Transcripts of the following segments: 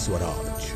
स्वराज।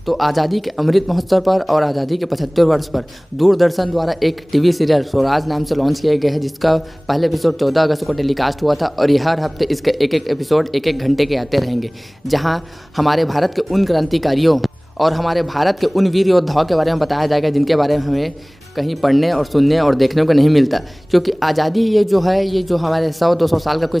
तो आज़ादी के अमृत महोत्सव पर और आज़ादी के पचहत्तर वर्ष पर दूरदर्शन द्वारा एक टीवी सीरियल स्वराज नाम से लॉन्च किया गया है, जिसका पहला एपिसोड 14 अगस्त को टेलीकास्ट हुआ था और यह हर हफ़्ते इसके एक एक एपिसोड एक एक घंटे के आते रहेंगे, जहाँ हमारे भारत के उन क्रांतिकारियों और हमारे भारत के उन वीर योद्धाओं के बारे में बताया जाएगा जिनके बारे में हमें कहीं पढ़ने और सुनने और देखने को नहीं मिलता। क्योंकि आज़ादी ये जो है, ये जो हमारे सौ, दो सौ साल का कोई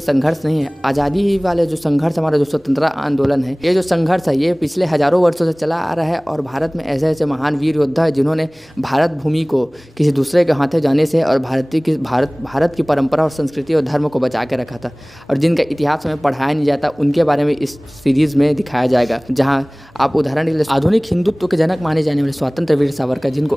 संघर्ष नहीं है। आज़ादी वाले जो संघर्ष, हमारा जो स्वतंत्रता आंदोलन है, ये जो संघर्ष है, ये पिछले हज़ारों वर्षों से चला आ रहा है और भारत में ऐसे ऐसे महान वीर योद्धा है जिन्होंने भारत भूमि को किसी दूसरे के हाथे जाने से और भारतीय की, भारत भारत की परंपरा और संस्कृति और धर्म को बचा के रखा था। और जिनका इतिहास हमें पढ़ाया नहीं जाता, उनके बारे में इस सीरीज़ में दिखाया जाएगा। जहाँ आप उदाहरण के लिए आधुनिक हिंदुत्व के जनक माने जाने वाले स्वतंत्र वीर सावरकर, जिनको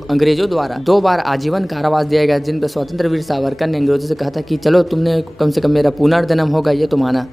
अंग्रेज़ों द्वारा दो बार आजीवन कारावास दिया गया, जिन पर स्वतंत्र वीर सावरकर ने अंग्रेज़ों से कहा था कि, चलो, तुमने कम से कम मेरा पुनर्जन्म होगा, ये तो माना।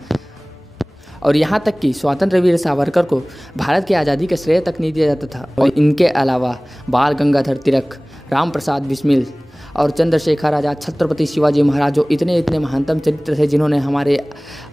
और यहाँ तक कि स्वतंत्र वीर सावरकर को भारत की आज़ादी का श्रेय तक नहीं दिया जाता था। और इनके अलावा बाल गंगाधर तिलक राम प्रसाद बिस्मिल और चंद्रशेखर आज़ाद छत्रपति शिवाजी महाराज जो इतने इतने महानतम चरित्र थे जिन्होंने हमारे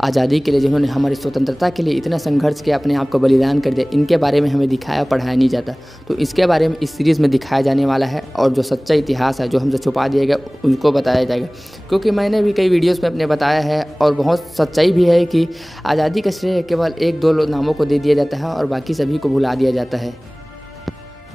आज़ादी के लिए, जिन्होंने हमारी स्वतंत्रता के लिए इतना संघर्ष किया, अपने आप को बलिदान कर दिया, इनके बारे में हमें दिखाया, पढ़ाया नहीं जाता। तो इसके बारे में इस सीरीज़ में दिखाया जाने वाला है और जो सच्चा इतिहास है, जो हमसे छुपा दिया गया, उनको बताया जाएगा। क्योंकि मैंने भी कई वीडियोज़ में अपने बताया है और बहुत सच्चाई भी है कि आज़ादी का श्रेय केवल एक, दो नामों को दे दिया जाता है और बाकी सभी को भुला दिया जाता है।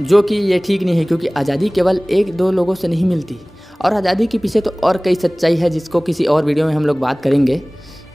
जो कि ये ठीक नहीं है, क्योंकि आज़ादी केवल एक, दो लोगों से नहीं मिलती। और आज़ादी के पीछे तो और कई सच्चाई है जिसको किसी और वीडियो में हम लोग बात करेंगे,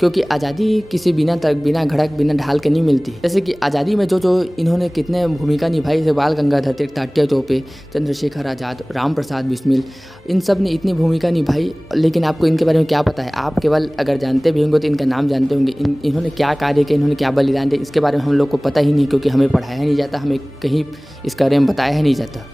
क्योंकि आज़ादी किसी बिना तक, बिना घड़क, बिना ढाल के नहीं मिलती। जैसे कि आज़ादी में जो जो इन्होंने कितने भूमिका निभाई, जैसे बाल गंगाधर तिलक ताट्या चौपे चंद्रशेखर आज़ाद, राम प्रसाद बिस्मिल, इन सबने इतनी भूमिका निभाई, लेकिन आपको इनके बारे में क्या पता है? आप केवल अगर जानते भी होंगे तो इनका नाम जानते होंगे। इन, इन्होंने क्या कार्य किया इन्होंने क्या बलिदान दिया, इसके बारे में हम लोग को पता ही नहीं, क्योंकि हमें पढ़ाया नहीं जाता, हमें कहीं इसके बारे में बताया नहीं जाता।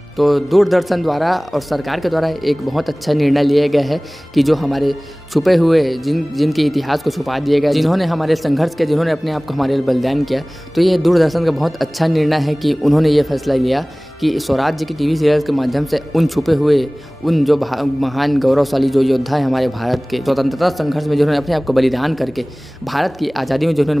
तो दूरदर्शन द्वारा और सरकार के द्वारा एक बहुत अच्छा निर्णय लिया गया है कि जो हमारे छुपे हुए, जिन, जिनके इतिहास को छुपा दिया गया, जिन्होंने हमारे संघर्ष किया जिन्होंने अपने आप को हमारे लिए बलिदान किया तो ये दूरदर्शन का बहुत अच्छा निर्णय है कि उन्होंने ये फैसला लिया कि स्वराज्य की टीवी सीरियल के माध्यम से उन छुपे हुए, उन जो महान गौरवशाली जो योद्धा है हमारे भारत के, स्वतंत्रता संघर्ष में जिन्होंने अपने आप को बलिदान करके, भारत की आज़ादी में जिन्होंने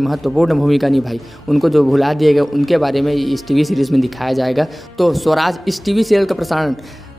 महत्वपूर्ण भूमिका निभाई, उनको जो भुला दिए गए, उनके बारे में इस टीवी सीरीज़ में दिखाया जाएगा। तो स्वराज, इस टीवी सीरियल का प्रसारण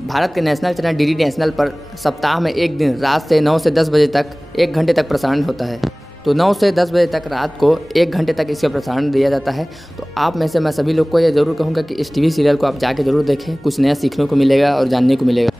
भारत के नेशनल चैनल डी नेशनल पर सप्ताह में एक दिन, रात से नौ से दस बजे तक, एक घंटे तक प्रसारण होता है। तो 9 से 10 बजे तक रात को एक घंटे तक इसका प्रसारण दिया जाता है। तो आप में से मैं सभी लोग को ये ज़रूर कहूँगा कि इस टीवी सीरियल को आप जाके ज़रूर देखें। कुछ नया सीखने को मिलेगा और जानने को मिलेगा।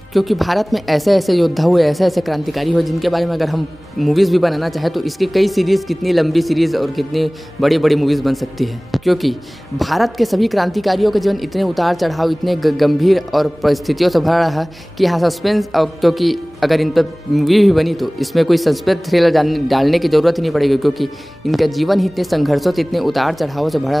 क्योंकि भारत में ऐसे ऐसे योद्धा हुए, ऐसे ऐसे क्रांतिकारी हुए, जिनके बारे में अगर हम मूवीज़ भी बनाना चाहें तो इसकी कई सीरीज़ कितनी लंबी सीरीज़ और कितनी बड़ी बड़ी मूवीज़ बन सकती है। क्योंकि भारत के सभी क्रांतिकारियों के जीवन इतने उतार चढ़ाव, इतने गंभीर और परिस्थितियों से भरा रहा कि यहाँ सस्पेंस और क्योंकि अगर इन पर मूवी भी बनी तो इसमें कोई सस्पेंस थ्रिलर डालने की ज़रूरत ही नहीं पड़ेगी क्योंकि इनका जीवन ही इतने संघर्षों से, इतने उतार चढ़ावों से भरा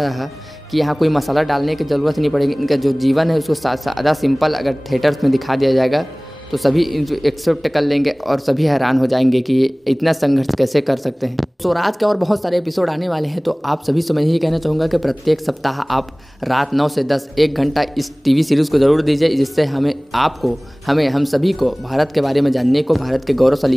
रहा कि यहाँ कोई मसाला डालने की ज़रूरत नहीं पड़ेगी। इनका जो जीवन है उसको सादा, सिंपल अगर थिएटर्स में दिखा दिया जाएगा तो सभी एक्सेप्ट कर लेंगे और सभी हैरान हो जाएँगे कि इतना संघर्ष कैसे कर सकते हैं। स्वराज के और बहुत सारे एपिसोड आने वाले हैं तो आप सभी से मैं यही कहना चाहूँगा कि प्रत्येक सप्ताह आप रात नौ से दस, एक घंटा इस टीवी सीरीज़ को ज़रूर दीजिए, जिससे हमें, आपको, हमें, हम सभी को भारत के बारे में जानने को, भारत के गौरवशाली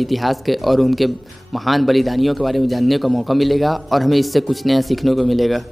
इतिहास के और उनके महान बलिदानियों के बारे में जानने का मौका मिलेगा और हमें इससे कुछ नया सीखने को मिलेगा।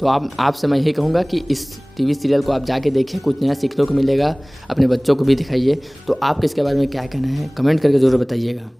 तो आप, आपसे मैं यही कहूँगा कि इस टीवी सीरियल को आप जाके देखें, कुछ नया सीखने को मिलेगा, अपने बच्चों को भी दिखाइए। तो आप इसके बारे में क्या कहना है, कमेंट करके ज़रूर बताइएगा।